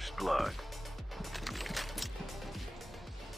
First blood.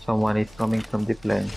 Someone is coming from the plane.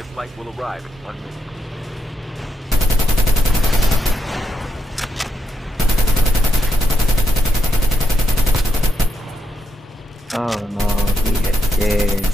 Revived flight will arrive in one minute. Oh no, he is dead.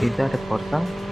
Is that a person?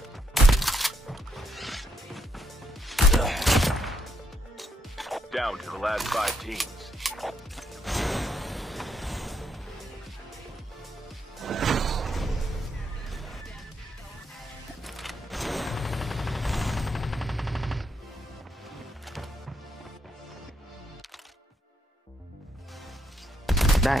Die.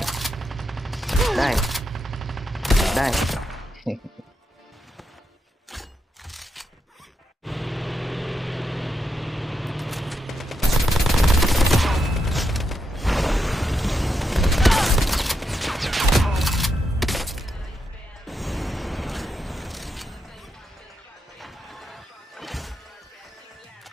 Die. Oh,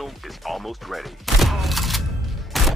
Terminal is almost ready.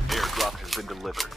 Airdrop has been delivered.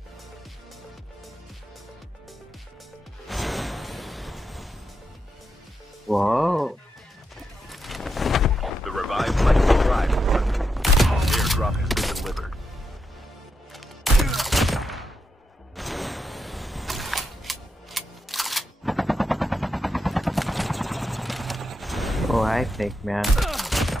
Oh, I think, man. The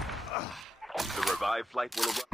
revived flight will arrive.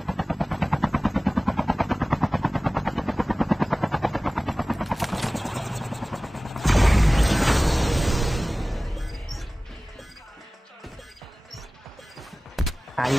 I.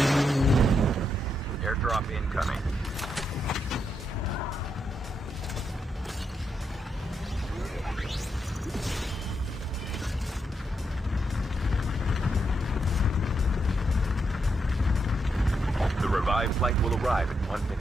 Airdrop incoming. Revived flight will arrive in one minute.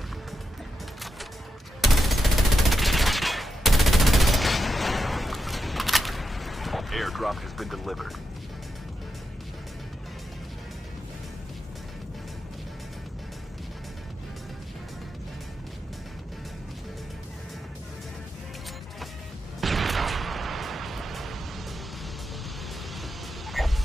Airdrop has been delivered.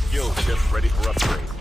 Skill chip ready for upgrade.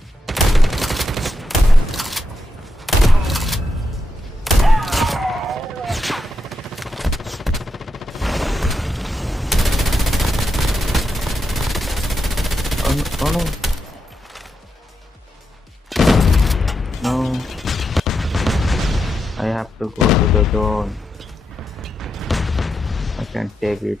take it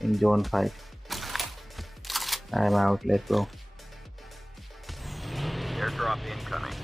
in zone 5. I'm out, let's go. Airdrop incoming.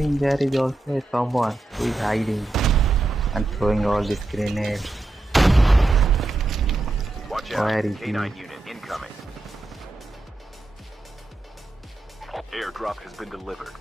Think there is also someone who is hiding and throwing all these grenades. Watch Where out. is he? K9 unit incoming. Airdrop has been delivered.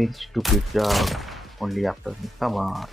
This stupid dog only after me. Come on.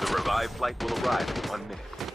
The revived flight will arrive in one minute.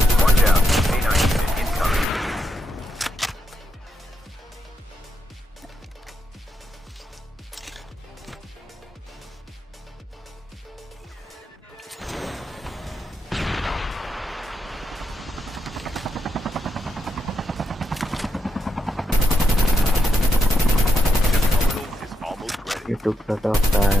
Took time.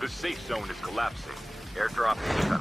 The safe zone is collapsing. Airdrop incoming.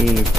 It's.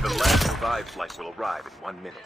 The last revived flight will arrive in one minute.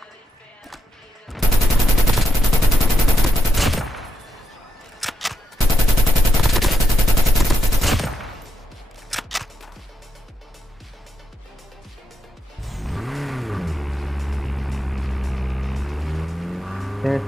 Yes.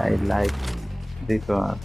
I like this one.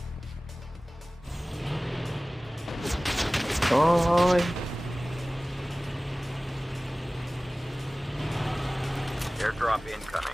Airdrop incoming.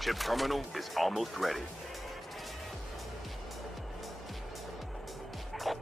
Chip terminal is almost ready.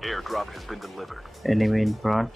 Airdrop has been delivered. enemy in front.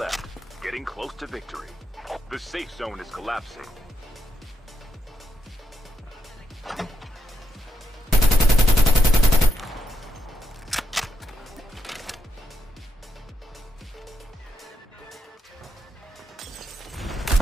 Left, getting close to victory. The safe zone is collapsing.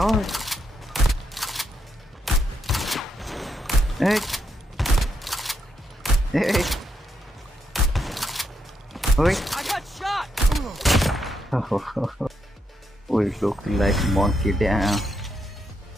Oh. Hey. Hey. Wait. I got shot! we look like monkey damn.